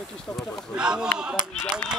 jakieś tam udział, no.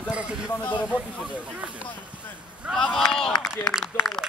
I zaraz spodziewamy do roboty się Brawo! Pierdolę.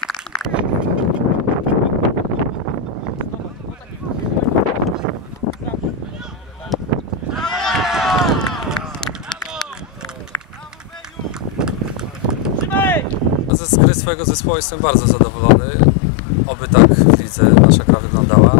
Ze gry swojego zespołu jestem bardzo zadowolony. Oby tak w lidze nasza gra wyglądała.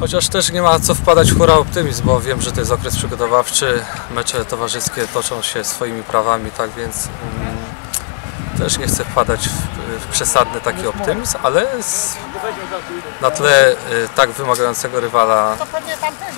Chociaż też nie ma co wpadać w hura optymizm, bo wiem, że to jest okres przygotowawczy, mecze towarzyskie toczą się swoimi prawami, tak więc mm, też nie chcę wpadać w, w przesadny taki optymizm, ale z, na tle y, tak wymagającego rywala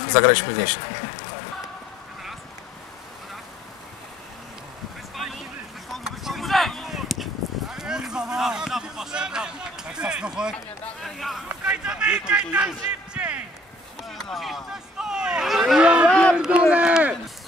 zagraliśmy nieźle.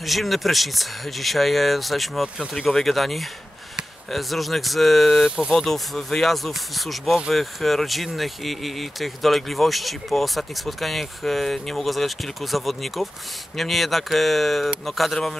Zimny prysznic dzisiaj e, dostaliśmy od piątoligowej Gedani. E, Z różnych z e, powodów wyjazdów służbowych, e, rodzinnych i, i, i tych dolegliwości po ostatnich spotkaniach e, nie mogło zagrać kilku zawodników. Niemniej jednak e, no, kadrę mamy,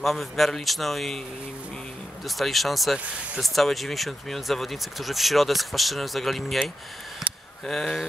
mamy w miarę liczną i, i dostali szansę przez całe 90 minut zawodnicy, którzy w środę z Chwaszczynem zagrali mniej. E,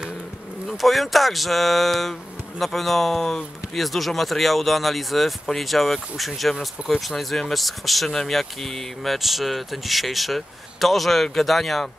No powiem tak, że na pewno jest dużo materiału do analizy. W poniedziałek usiądziemy na spokoju, przeanalizujemy mecz z Chwaszczynem, jak i mecz e, ten dzisiejszy. To, że Gadania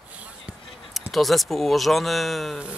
to zespół ułożony,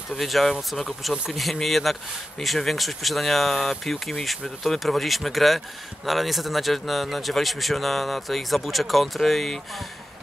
to wiedziałem od samego początku. Niemniej jednak mieliśmy większość posiadania piłki, mieliśmy, to my prowadziliśmy grę, no ale niestety nadzie, na, nadziewaliśmy się na, na te ich zabójcze kontry i,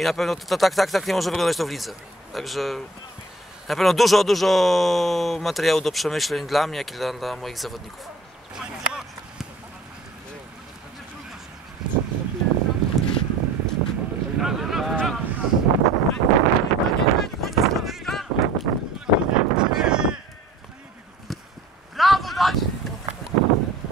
i na pewno to, to, tak, tak, tak nie może wyglądać to w lidze. Także na pewno dużo, dużo materiału do przemyśleń dla mnie, jak i dla, dla moich zawodników.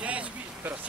Brawo,